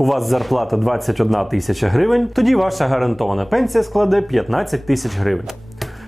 У вас зарплата 21 тисяча гривень, тоді ваша гарантована пенсія складе 15 тисяч гривень.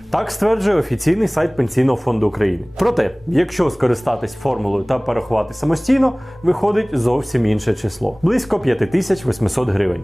Так стверджує офіційний сайт Пенсійного фонду України. Проте, якщо скористатись формулою та порахувати самостійно, виходить зовсім інше число близько 5800 гривень.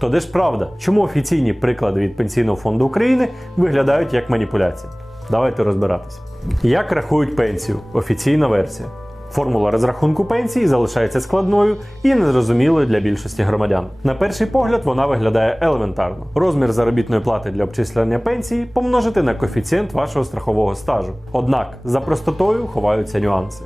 То де ж правда, чому офіційні приклади від Пенсійного фонду України виглядають як маніпуляції? Давайте розбиратися. Як рахують пенсію? Офіційна версія. Формула розрахунку пенсії залишається складною і незрозумілою для більшості громадян. На перший погляд вона виглядає елементарно. Розмір заробітної плати для обчислення пенсії помножити на коефіцієнт вашого страхового стажу. Однак за простотою ховаються нюанси.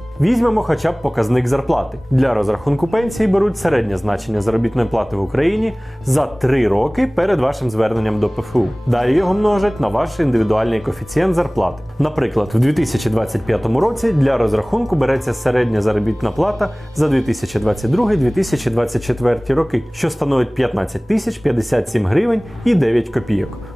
Візьмемо хоча б показник зарплати. Для розрахунку пенсії беруть середнє значення заробітної плати в Україні за 3 роки перед вашим зверненням до ПФУ. Далі його множать на ваш індивідуальний коефіцієнт зарплати. Наприклад, в 2025 році для розрахунку береться середня заробітна плата за 2022-2024 роки, що становить 15 тисяч 57 гривень і 9 копійок.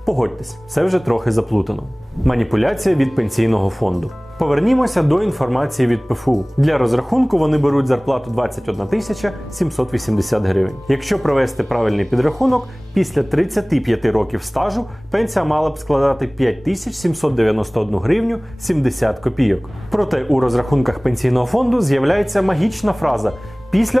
Погодьтесь, це вже трохи заплутано. Маніпуляція від пенсійного фонду. Повернімося до інформації від ПФУ. Для розрахунку вони беруть зарплату 21 тисяча 780 гривень. Якщо провести правильний підрахунок, після 35 років стажу пенсія мала б складати 5791 гривню 70 копійок. Проте у розрахунках пенсійного фонду з'являється магічна фраза після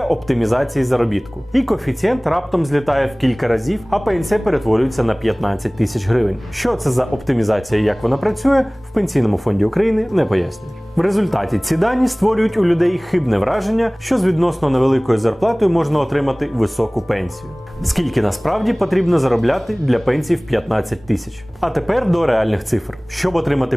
оптимізації заробітку. І коефіцієнт раптом злітає в кілька разів, а пенсія перетворюється на 15 тисяч гривень. Що це за оптимізація і як вона працює, в Пенсійному фонді України не пояснюють. В результаті ці дані створюють у людей хибне враження, що з відносно невеликою зарплатою можна отримати високу пенсію. Скільки насправді потрібно заробляти для пенсії в 15 тисяч. А тепер до реальних цифр. Щоб отримати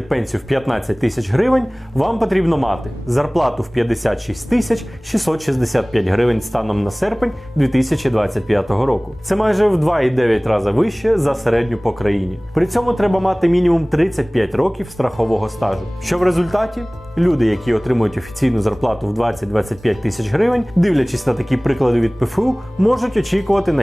пенсію в 15 тисяч гривень, вам потрібно мати зарплату в 56 тисяч 665 гривень станом на серпень 2025 року. Це майже в 2,9 рази вище за середню по країні. При цьому треба мати мінімум 35 років страхового стажу. Що в результаті? Люди, які отримують офіційну зарплату в 20-25 тисяч гривень, дивлячись на такі приклади від ПФУ, можуть очікувати на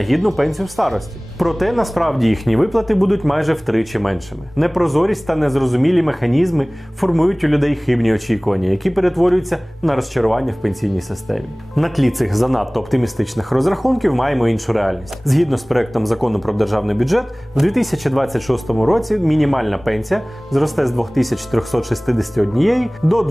гідну пенсію в старості. Проте насправді їхні виплати будуть майже втричі меншими. Непрозорість та незрозумілі механізми формують у людей хибні очікування, які перетворюються на розчарування в пенсійній системі. На тлі цих занадто оптимістичних розрахунків маємо іншу реальність. Згідно з проектом закону про державний бюджет, в 2026 році мінімальна пенсія зросте з 2361 до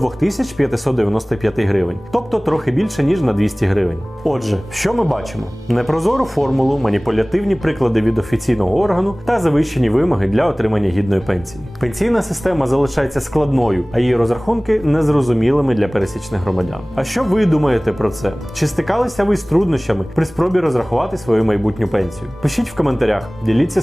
2595 гривень, тобто трохи більше ніж на 200 гривень. Отже, що ми бачимо? Непрозору формулу, маніпулятивні приклади від офіційного органу та завищені вимоги для отримання гідної пенсії. Пенсійна система залишається складною, а її розрахунки незрозумілими для пересічних громадян. А що ви думаєте про це? Чи стикалися ви з труднощами при спробі розрахувати свою майбутню пенсію? Пишіть в коментарях, діліться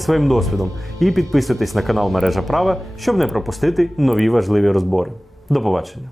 своїм досвідом і підписуйтесь на канал Мережа Права, щоб не пропустити нові важливі розбори. До побачення.